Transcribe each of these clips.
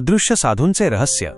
अदृश्य साधूंचे रहस्य.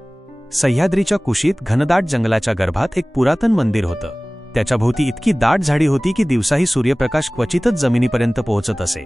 सह्याद्रीच्या कुशीत घनदाट जंगलाच्या गर्भात एक पुरातन मंदिर होतं. त्याच्या भोवती इतकी दाट झाडी होती की दिवसाही सूर्यप्रकाश क्वचितच जमिनीपर्यंत पोहोचत असे.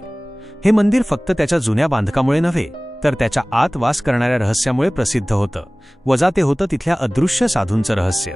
हे मंदिर फक्त त्याच्या जुन्या बांधकामुळे नव्हे तर त्याच्या आत वास करणाऱ्या रहस्यामुळे प्रसिद्ध होतं. वजा ते होतं तिथल्या अदृश्य साधूंचं रहस्य.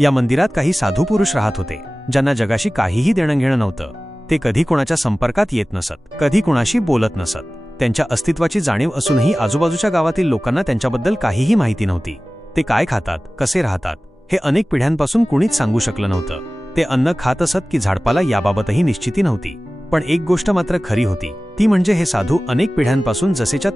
या मंदिरात काही साधू पुरुष राहत होते ज्यांना जगाशी काहीही देणंघेणं नव्हतं. ते कधी कुणाच्या संपर्कात येत नसत कधी कुणाशी बोलत नसत. त्यांच्या अस्तित्वाची जाणीव असूनही आजूबाजूच्या गावातील लोकांना त्यांच्याबद्दल काहीही माहिती नव्हती. ते काय खातात कसे राहतात हे अनेक पिढ्यांपासून कुणीच सांगू शकलं नव्हतं. ते अन्न खात असत की झाडपाला याबाबतही निश्चिती नव्हती. पण एक गोष्ट मात्र खरी होती ती म्हणजे हे साधू अनेक पिढ्यांपासून जसेच्या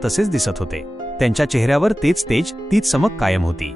तसेच दिसत होते. त्यांच्या चेहऱ्यावर तेच तेज तीच चमक कायम होती.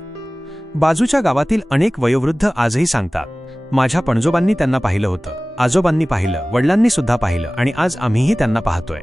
बाजूच्या गावातील अनेक वयोवृद्ध आजही सांगतात माझ्या पणजोबांनी त्यांना पाहिलं होतं. आजोबांनी पाहिलं वडिलांनी सुद्धा पाहिलं आणि आज आम्हीही त्यांना पाहतोय.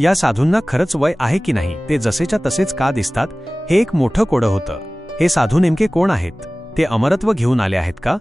या साधूंना खरंच वय आहे की नाही ते जसेच्या तसेच का दिसतात हे एक मोठं कोडं होतं. हे साधू नेमके कोण आहेत? ते अमरत्व घेऊन आले आहेत का?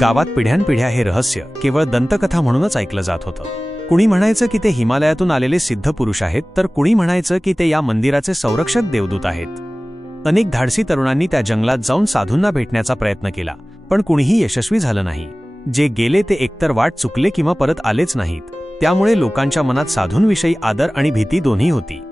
गावात पिढ्यानपिढ्या हे रहस्य केवळ दंतकथा म्हणूनच ऐकलं जात होतं. कुणी म्हणायचं की ते हिमालयातून आलेले सिद्ध पुरुष आहेत तर कुणी म्हणायचं की ते या मंदिराचे संरक्षक देवदूत आहेत. अनेक धाडसी तरुणांनी त्या जंगलात जाऊन साधूंना भेटण्याचा प्रयत्न केला पण कुणीही यशस्वी झालं नाही. जे गेले ते एकतर वाट चुकले किंवा परत आलेच नाहीत. त्यामुळे लोकांच्या मनात साधूंविषयी आदर आणि भीती दोन्ही होती.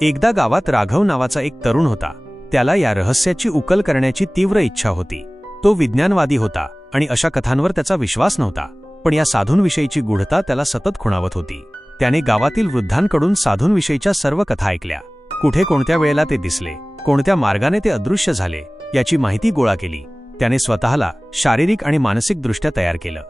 एकदा गावात राघव नावाचा एक तरुण होता. त्याला या रहस्याची उकल करण्याची तीव्र इच्छा होती. तो विज्ञानवादी होता आणि अशा कथांवर त्याचा विश्वास नव्हता. पण या साधूंविषयीची गूढता त्याला सतत खुणावत होती. त्याने गावातील वृद्धांकडून साधूंविषयीच्या सर्व कथा ऐकल्या. कुठे कोणत्या वेळेला ते दिसले कोणत्या मार्गाने ते अदृश्य झाले याची माहिती गोळा केली. त्याने स्वतःला शारीरिक आणि मानसिकदृष्ट्या तयार केलं.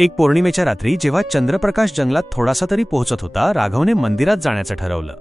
एक पौर्णिमेच्या रात्री जेव्हा चंद्रप्रकाश जंगलात थोडासा तरी पोहोचत होता राघवने मंदिरात जाण्याचं ठरवलं.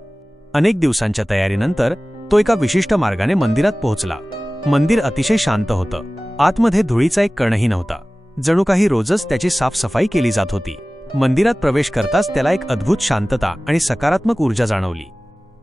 अनेक दिवसांच्या तयारीनंतर तो एका विशिष्ट मार्गाने मंदिरात पोहोचला. मंदिर अतिशय शांत होतं. आतमध्ये धुळीचा एक कणही नव्हता. जणू काही रोजच त्याची साफसफाई केली जात होती. मंदिरात प्रवेश करताच त्याला एक अद्भुत शांतता आणि सकारात्मक ऊर्जा जाणवली.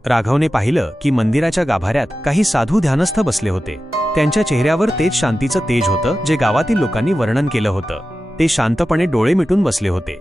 राघवने पाहिलं की मंदिराच्या गाभाऱ्यात काही साधू ध्यानस्थ बसले होते. त्यांच्या चेहऱ्यावर तेच शांतीचं तेज होतं जे गावातील लोकांनी वर्णन केलं होतं. ते शांतपणे डोळे मिटून बसले होते.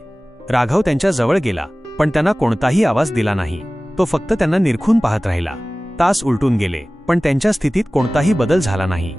राघव त्यांच्या जवळ गेला पण त्यांना कोणताही आवाज दिला नाही. तो फक्त त्यांना निरखून पाहत राहिला. तास उलटून गेले पण त्यांच्या स्थितीत कोणताही बदल झाला नाही.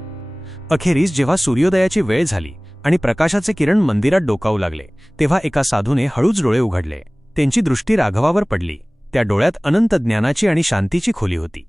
अखेरीस जेव्हा सूर्योदयाची वेळ झाली आणि प्रकाशाचे किरण मंदिरात डोकावू लागले तेव्हा एका साधूने हळूच डोळे उघडले. त्यांची दृष्टी राघवावर पडली. त्या डोळ्यात अनंत ज्ञानाची आणि शांतीची खोली होती.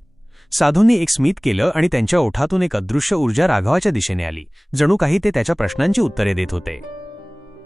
साधूंनी एक स्मित केलं आणि त्यांच्या ओठातून एक अदृश्य ऊर्जा राघवाच्या दिशेने आली जणू काही ते त्याच्या प्रश्नांची उत्तरे देत होते.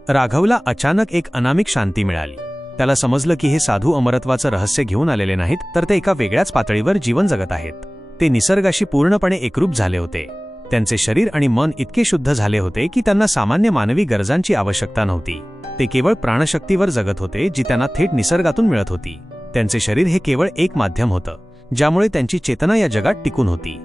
राघवला अचानक एक अनामिक शांती मिळाली. त्याला समजलं की हे साधू अमरत्वाचं रहस्य घेऊन आलेले नाहीत तर ते एका वेगळ्याच पातळीवर जीवन जगत आहेत. ते निसर्गाशी पूर्णपणे एकरूप झाले होते. त्यांचे शरीर आणि मन इतके शुद्ध झाले होते की त्यांना सामान्य मानवी गरजांची आवश्यकता नव्हती. ते केवळ प्राणशक्तीवर जगत होते जी त्यांना थेट निसर्गातून मिळत होती. त्यांचे शरीर हे केवळ एक माध्यम होतं ज्यामुळे त्यांची चेतना या जगात टिकून होती.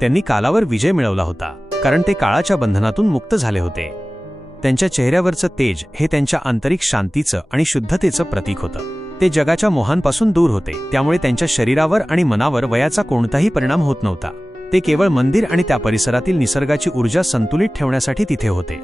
त्यांनी कालावर विजय मिळवला होता कारण ते काळाच्या बंधनातून मुक्त झाले होते. त्यांच्या चेहऱ्यावरचं तेज हे त्यांच्या आंतरिक शांतीचं आणि शुद्धतेचं प्रतीक होतं. ते जगाच्या मोहांपासून दूर होते त्यामुळे त्यांच्या शरीरावर आणि मनावर वयाचा कोणताही परिणाम होत नव्हता. ते केवळ मंदिर आणि त्या परिसरातील निसर्गाची ऊर्जा संतुलित ठेवण्यासाठी तिथे होते.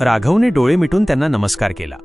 राघवने डोळे मिटून त्यांना नमस्कार केला.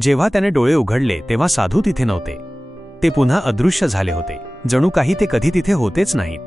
जेव्हा त्याने डोळे उघडले तेव्हा साधू तिथे नव्हते. ते पुन्हा अदृश्य झाले होते. जणू काही ते कधी तिथे होतेच नाहीत.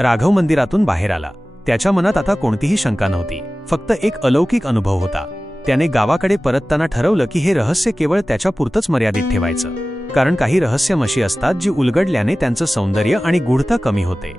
राघव मंदिरातून बाहेर आला. त्याच्या मनात आता कोणतीही शंका नव्हती. फक्त एक अलौकिक अनुभव होता. त्याने गावाकडे परतताना ठरवलं की हे रहस्य केवळ त्याच्यापुरतंच मर्यादित ठेवायचं. कारण काही रहस्यमशी असतात जी उलगडल्याने त्यांचं सौंदर्य आणि गूढता कमी होते.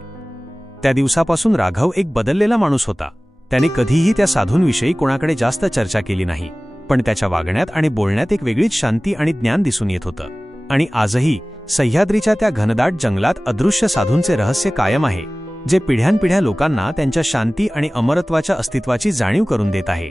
त्या दिवसापासून राघव एक बदललेला माणूस होता. त्याने कधीही त्या साधूंविषयी कोणाकडे जास्त चर्चा केली नाही. पण त्याच्या वागण्यात आणि बोलण्यात एक वेगळीच शांती आणि ज्ञान दिसून येत होतं. आणि आजही सह्याद्रीच्या त्या घनदाट जंगलात अदृश्य साधूंचे रहस्य कायम आहे. जे पिढ्यानपिढ्या लोकांना त्यांच्या शांती आणि अमरत्वाच्या अस्तित्वाची जाणीव करून देत आहे.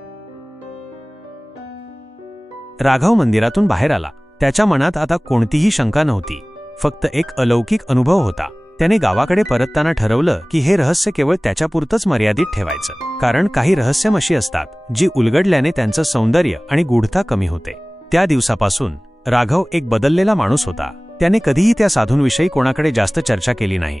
राघव मंदिरातून बाहेर आला. त्याच्या मनात आता कोणतीही शंका नव्हती. फक्त एक अलौकिक अनुभव होता. त्याने गावाकडे परतताना ठरवलं की हे रहस्य केवळ त्याच्यापुरतंच मर्यादित ठेवायचं. कारण काही रहस्यम अशी असतात जी उलगडल्याने त्यांचं सौंदर्य आणि गूढता कमी होते. त्या दिवसापासून राघव एक बदललेला माणूस होता. त्याने कधीही त्या साधूंविषयी कोणाकडे जास्त चर्चा केली नाही.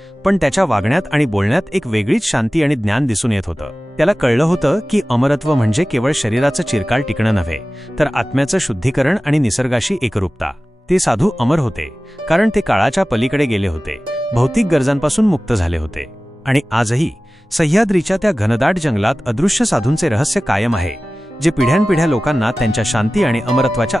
पण त्याच्या वागण्यात आणि बोलण्यात एक वेगळीच शांती आणि ज्ञान दिसून येत होतं. त्याला कळलं होतं की अमरत्व म्हणजे केवळ शरीराचं चिरकाल टिकणं नव्हे तर आत्म्याचं शुद्धीकरण आणि निसर्गाशी एकरूपता. ते साधू अमर होते कारण ते काळाच्या पलीकडे गेले होते भौतिक गरजांपासून मुक्त झाले होते. आणि आजही सह्याद्रीच्या त्या घनदाट जंगलात अदृश्य साधूंचे रहस्य कायम आहे. जे पिढ्यानपिढ्या लोकांना त्यांच्या शांती आणि अमरत्वाच्या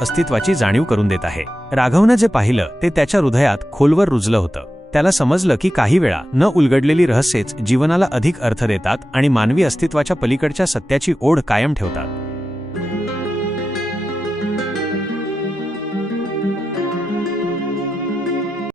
अस्तित्वाची जाणीव करून देत आहे. राघवनं जे पाहिलं ते त्याच्या हृदयात खोलवर रुजलं होतं. त्याला समजलं की काही वेळा न उलगडलेली रहस्येच जीवनाला अधिक अर्थ देतात आणि मानवी अस्तित्वाच्या पलीकडच्या सत्याची ओढ कायम ठेवतात.